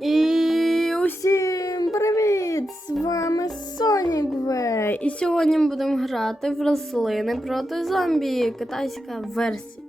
І усім привіт! З вами V. І сьогодні ми будемо грати в рослини проти зомбі. Китайська версія.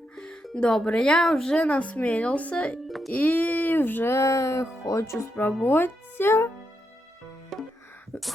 Добре, я вже насмілився і вже хочу спробуватися.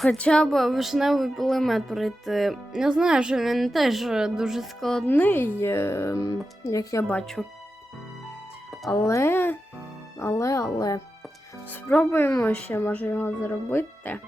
Хоча б вишневий пулемет пройти. Я знаю, що він теж дуже складний, ем, як я бачу. Але, але, але. Спробуємо ще, може, його зробити.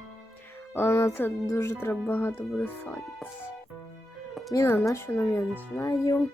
Але на це дуже треба багато буде садитися. Міна, на що нам я не знаю.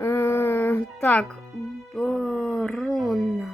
Е, так, борона.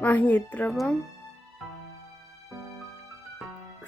Магніт треба.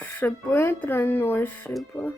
Шипы, тройной шипа.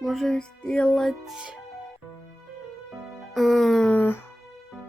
Можем сделать э,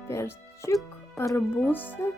перчик, арбузы.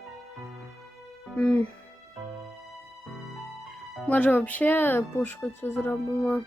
Може вообще пушку цю зробимо.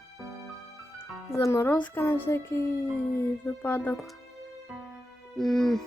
Заморозка на всякий випадок. М.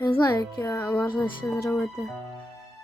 Я знаю, як я можна ще зробити.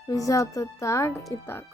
Взяти так і так.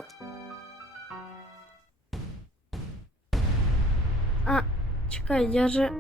А, чекай, я же.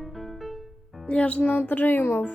Я ж не отримав.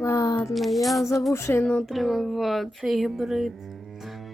Ладно, я забув, що я не отримав е, цей гібрид.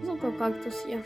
Зато кактус є.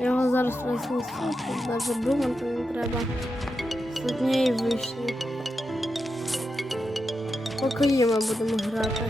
Його зараз рознесу, тут навіть думати не треба. З однієї вийшли. Поки ми будемо грати.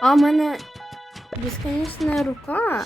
А мене безконечна рука.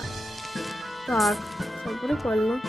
Так, це прикольно.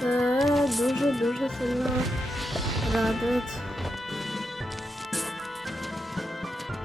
Це дуже-дуже сильно радує.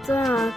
Так.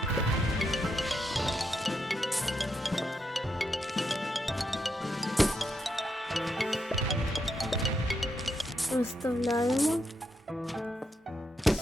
Виставляємо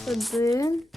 сюди.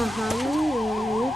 Ага, ну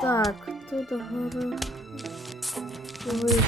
так, тут гору вийшли.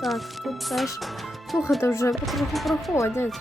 Так, тут теж. Слухайте, вже потроху проходять.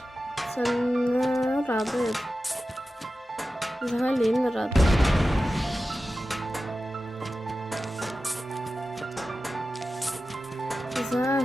Це не радує. Взагалі не радує.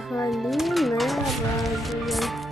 Взагалі не радує.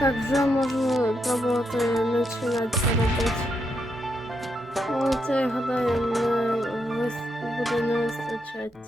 Так, вже можна пробувати починати це робити. Ну, це, я гадаю, не буде не вистачати.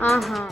Ага,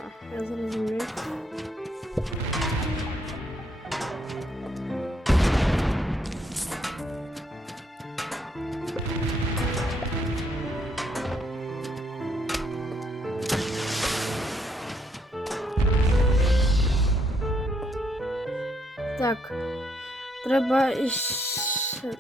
треба іще.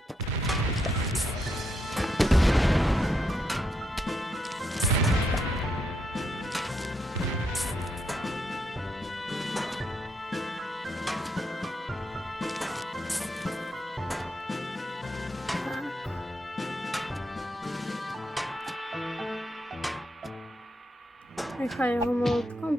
Нехай його молотком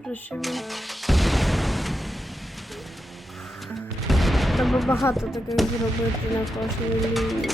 треба багато таких зробити на кожній лінії.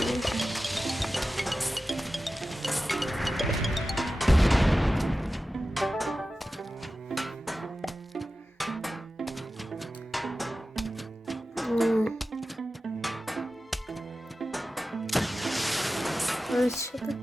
Ось що таке.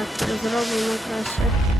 Так, зробимо краще.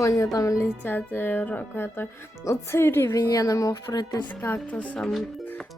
Фоні там летять е, ракети. Ну цей рівень я не мог пройти з кактусом.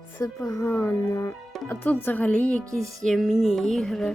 Це погано. А тут взагалі якісь є міні-ігри.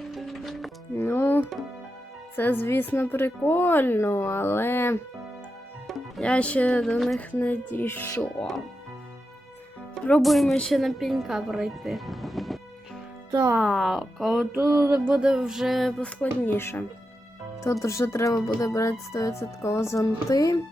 Ну, це, звісно, прикольно, але я ще до них не дійшов. Пробуємо ще на пінька пройти. Так, а от тут буде вже поскладніше. Тут вже треба буде брати 100% зонти.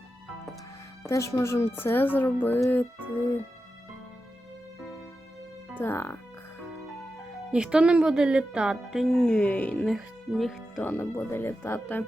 Теж можемо це зробити. Так. Ніхто не буде літати. Ні, ніх, ніхто не буде літати.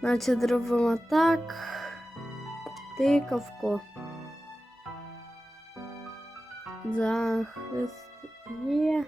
Значить, робимо так. Тикавку. Захист є.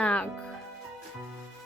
Так.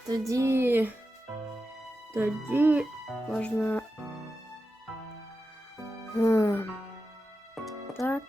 Тоді. Тоді можна. Ем, Так.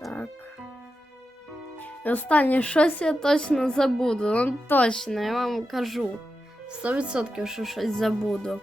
Так. І останнє щось я точно забуду. Ну точно, я вам кажу. 100% що щось забуду.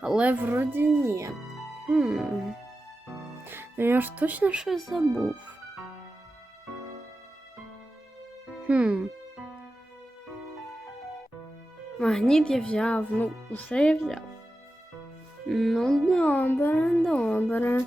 Але вроді ні. Хм. Ну я ж точно щось забув. Хм. Магніт я взяв, ну, усе я взяв. Ну, добре, добре.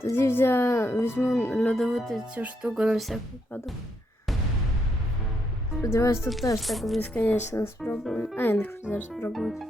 Тоді взя... візьму льодовити цю штуку на всяк випадок. Сподіваюсь, тут теж так безконечно спробуємо. А, я не хочу зараз спробувати.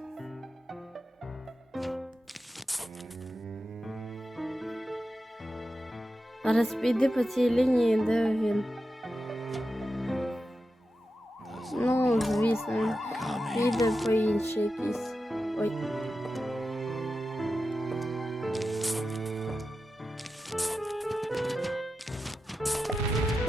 Зараз піди по цій лінії, де він. Ну, звісно, він піде по іншій якійсь. Ой.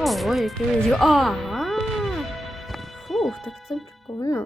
Ого, який він. зі- Ага. Фух, так це прикольно.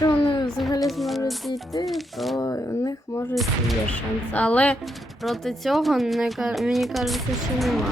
Якщо вони взагалі зможуть дійти, то у них може є шанс. Але проти цього не, мені кажеться, що нема.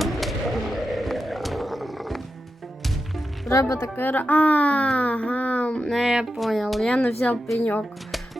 Треба таке. Ага, не я понял. Я не взяв пеньок.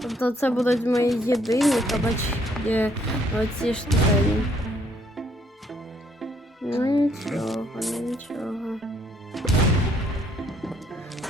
Тобто це будуть мої єдині кабачки оці штуки. Ну нічого, нічого.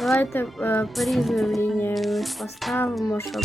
Давайте е, по різним лініям поставимо, щоб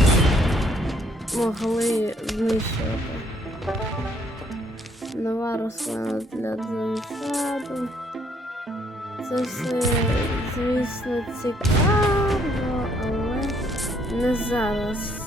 могли знищувати. Нова рослина для засаду. Це все, звісно, цікаво, але не зараз.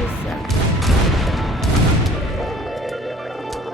Знищуйся!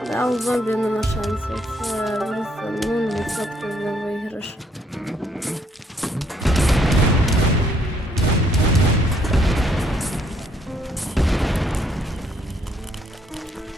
Да, у зомбі нема шансів. Це просто 0% на виграш.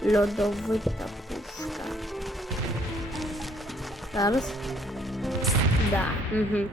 Льодовита пушка. Зараз. Да. Угу.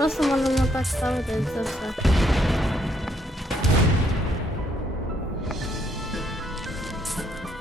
Просто можна так ставити і це все.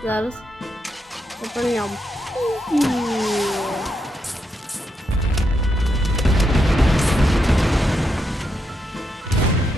Зараз. Попальнем.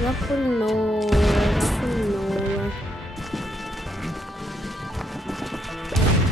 Запульнула, запульнула.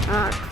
Так.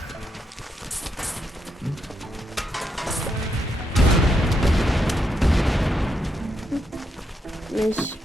Місця.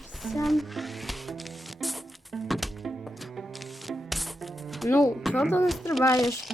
Ну, чого ти не стрибаєш?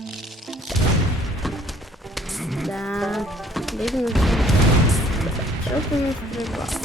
Да, бігну. Чого ти не стрибав?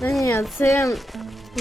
Та ні, це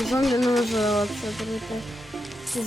зомбі неможливо це пройти.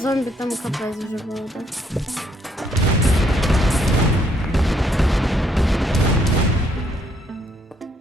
Зомбі там капець вже було, так?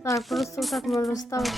Так, просто так можна ставити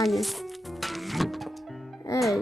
погані. Ей.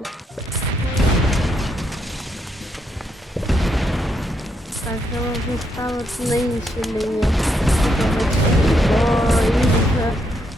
Так, треба вже ставити на інші лінії. Бо їх вже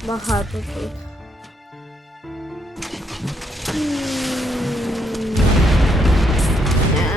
багато тут.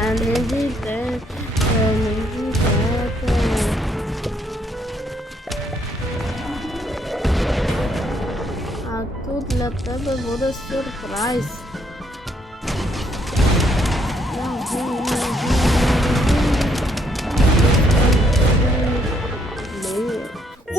А, Не дійде, Тут для тебе буде сюрприз.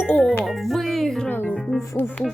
О, виграли! Уф, уф, уф.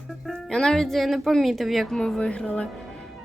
Я навіть не помітив, як ми виграли.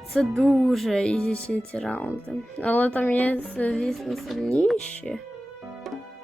Це дуже ізічні ці раунди. Але там є, звісно, сильніші.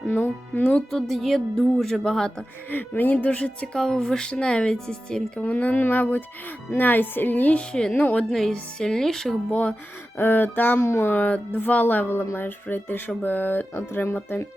Ну, ну тут є дуже багато. Мені дуже цікаво вишневі ці стінки. Вони, мабуть, найсильніші, ну, одні із сильніших, бо е, там е, два левели маєш пройти, щоб е, отримати.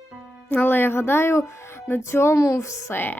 Але я гадаю, на цьому все.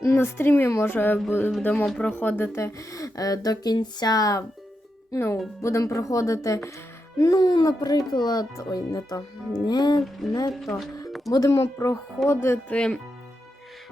На стрімі, може, будемо проходити е, до кінця. Ну, будемо проходити. Ну, наприклад, ой, не то. Не, не то. Будемо проходити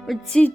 оці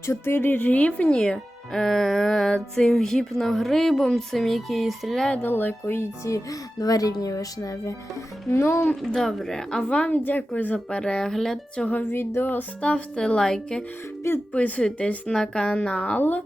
чотири рівні е, цим гіпногрибом, цим, який стріляє далеко, і ці два рівні вишневі. Ну, добре, а вам дякую за перегляд цього відео. Ставте лайки, підписуйтесь на канал.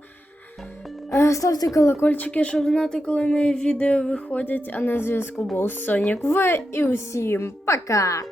Е, Ставте колокольчики, щоб знати, коли мої відео виходять. А на зв'язку був Сонік В. І усім пока!